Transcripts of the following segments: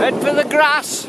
Head for the grass.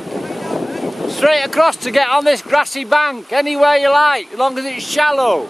Straight across to get on this grassy bank, anywhere you like, as long as it's shallow.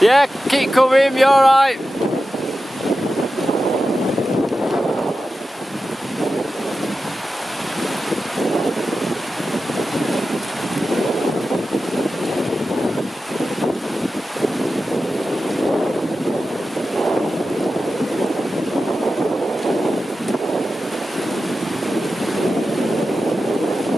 Yeah, keep coming, you're alright.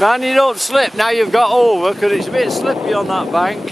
Man, you don't slip now you've got over because it's a bit slippy on that bank.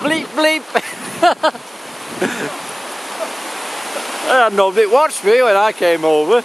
bleep bleep. I had nobody watched me when I came over.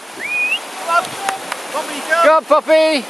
Come on, puppy.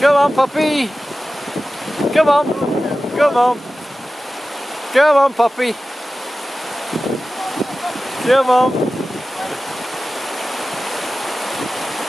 Come on, puppy. Come on. Come on. Come on, puppy. Come on.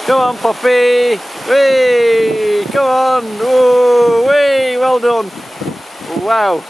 Come on, puppy. Whee! Come on. Whoa, whee! Well done. Wow.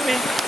Come in.